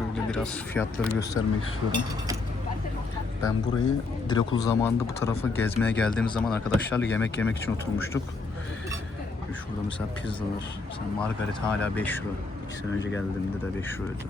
Şöyle biraz fiyatları göstermek istiyorum. Ben burayı dil okul zamanında bu tarafa gezmeye geldiğimiz zaman arkadaşlarla yemek yemek için oturmuştuk. Şurada mesela pizzalar. Mesela margaret hala 5 euro. 2 sene önce geldiğimde de 5 euroydu.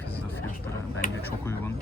Pizza fiyatları bence çok uygun.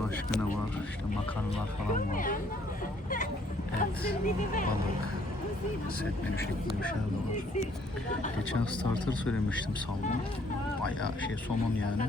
Başka ne var? İşte makarnalar falan var. Et, balık, set şeklinde bir de var. Geçen starter söylemiştim salmon. Bayağı şey somon yani.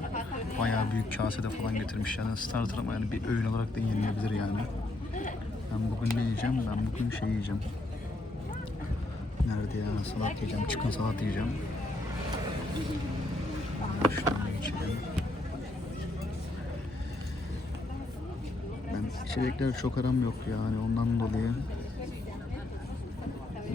Bayağı büyük kasede falan getirmiş yani starter ama yani bir öğün olarak da yenilebilir yani. Ben bugün ne yiyeceğim? Ben bugün şey yiyeceğim. Nerede ya? Salat yiyeceğim. Çıkın salat yiyeceğim. Şunu. Ben içecekler çok aram yok yani ondan dolayı.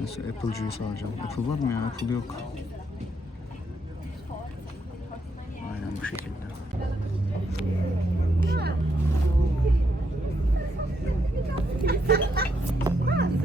Mesela apple juice alacağım. Apple var mı ya? Apple yok. Aynen bu şekilde.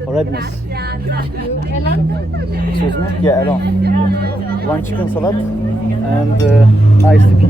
Alright miss. Excuse me? Yeah, alone. One chicken salad and uh, iced tea.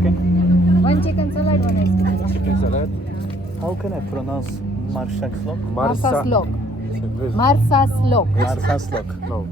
Okay. One chicken salad, one ice cream. Chicken salad. How can I pronounce Marsa. slok. Marsa slok. Marsaslok. No,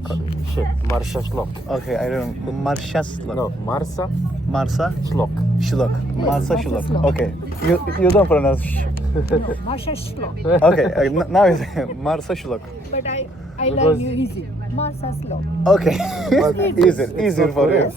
shit. Marsa slok. Okay, I don't know. Marshaslok. No, Marsa Marsa slok. Shlok. Marsa. Shlok. Okay. You, you don't pronounce slok. Okay, uh, n- now it's Marsa Shlok. But I, I learn you easy. Marsa slok. Okay. But easier, it's easier for you.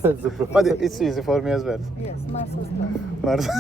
But it's easy for me as well. Yes, Marsa slok. Marsa.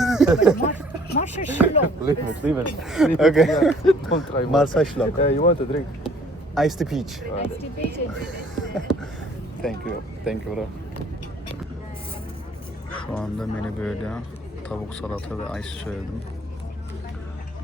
Marsa slok. Leave it, leave it. Leave it. Okay. Yeah, Don't try more. Marsa Shlok. Yeah, you want a drink? Iced peach. Ice tea peach and Thank you. Thank you bro. Şu anda menü böyle. Tavuk salata ve ice söyledim.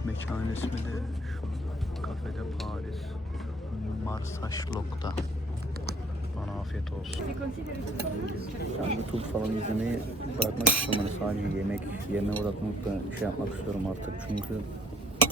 Mekanın ismi de şu kafede Paris. Marsaşlok'ta. Bana afiyet olsun. Ben YouTube falan izlemeyi bırakmak istiyorum. Hani sadece yemek, yeme odaklanıp da şey yapmak istiyorum artık. Çünkü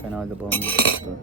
fena halde bağımlılık çıktı.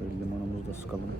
Böyle limonumuzu da sıkalım.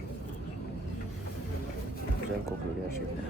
Güzel kokuyor gerçekten.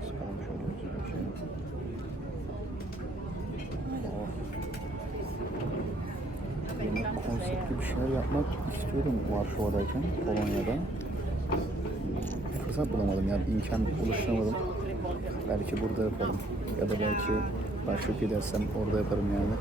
Sıkalım şöyle güzel bir şey. Oh. Yemek konseptli bir şeyler yapmak istiyorum Varşova'dayken, Polonya'da. Fırsat bulamadım yani imkan oluşturamadım. Belki burada yaparım ya da belki başka ülke gidersem orada yaparım yani.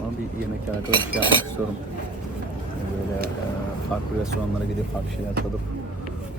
Ama bir yemekle alakalı bir şey yapmak istiyorum. Böyle e, farklı restoranlara gidip farklı şeyler tadıp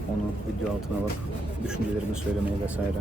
onu video altına alıp düşüncelerimi söylemeyi vesaire.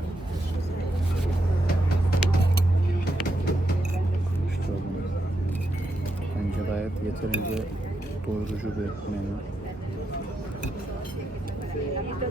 Yeterince doyurucu bir menü.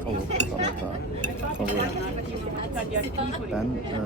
Tavuk, salata, favori. Ben, e,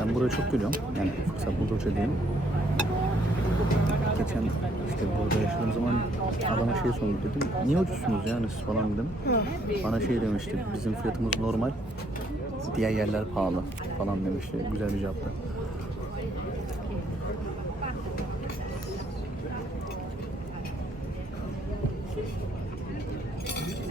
ben buraya çok gülüyorum. Yani fırsat buldukça diyeyim. Geçen işte burada yaşadığım zaman adama şey sordum dedim. Niye ucuzsunuz yani siz falan dedim. Bana şey demişti. Bizim fiyatımız normal. Diğer yerler pahalı falan demişti. Güzel bir cevaptı.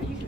İyi.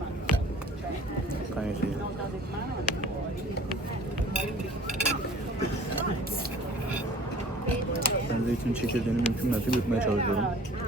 Ben zeytin çekirdeğini mümkün mertebe yutmaya çalışıyorum.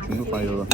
Çünkü faydalı.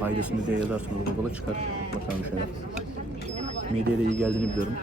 Faydasını diye yazarsanız Google'a çıkar. Bakalım şeyler. Mideye de iyi geldiğini biliyorum.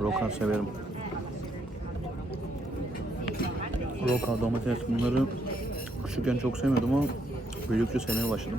Roka severim. Roka, domates bunları küçükken çok sevmiyordum ama büyüdükçe sevmeye başladım.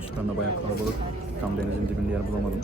Üsküdar'da bayağı kalabalık. Tam denizin dibinde yer bulamadım.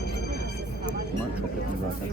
Ama çok yakın zaten.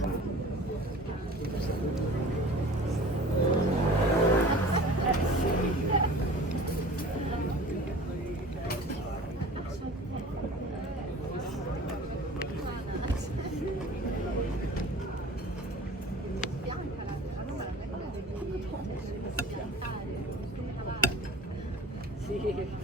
Thank you.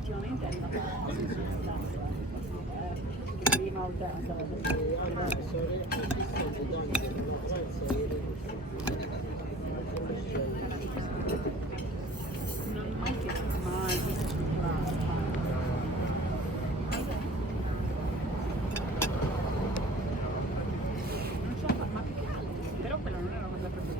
ultimamente è andata prima o terza.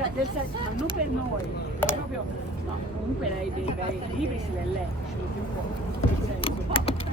Cioè nel senso, ma non per noi, proprio, no, comunque lei dei bei libri se legge, un po', nel senso,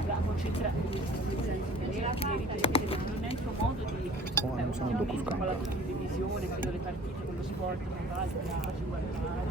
la concentrazione, nel senso che è il tuo modo di, beh, ultimamente con la televisione, vedo le partite con lo sport, con l'altro, mi faccio guardare,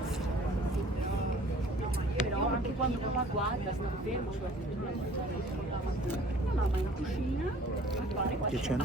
però anche quando papà guarda, sta fermo sulla televisione, la mamma in cucina a fare qualche? Cioè,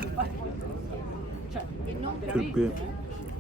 Türk bir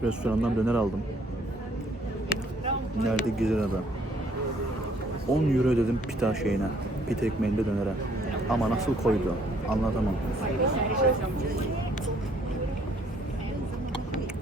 restorandan döner aldım. Nerede Gizere'de. 10 euro dedim pita şeyine. Pita ekmeğinde dönere. Ama nasıl koydu? Anlatamam.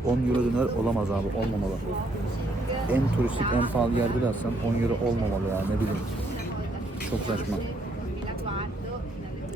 10 euro döner olamaz abi. Olmamalı. En turistik, en pahalı yerde dersen 10 euro olmamalı ya ne bileyim. Çok saçma.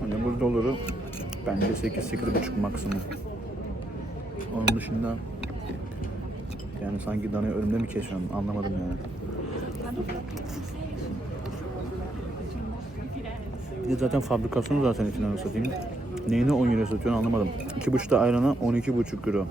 Hani burada oluru bence 8-8,5 maksimum. Onun dışında yani sanki danayı önümde mi kesiyorum anlamadım yani. Bir de zaten fabrikasyonu zaten nasıl satayım. Neyini 10 euro satıyorsun anlamadım. 2,5'ta ayrana 12,5 euro.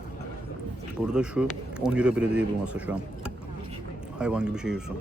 Burada şu 10 euro bile değil bu masa şu an. Hayvan gibi şey yiyorsun.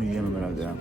Bunu yiyemem herhalde ya.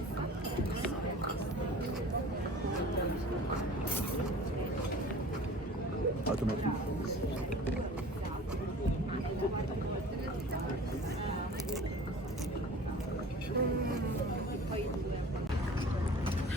Atım atım.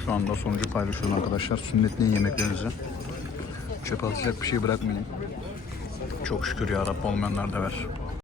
Şu anda sonucu paylaşıyorum arkadaşlar. Sünnetleyin yemeklerinizi. Çöpe atacak bir şey bırakmayın. Çok şükür ya Rab olmayanlar da ver.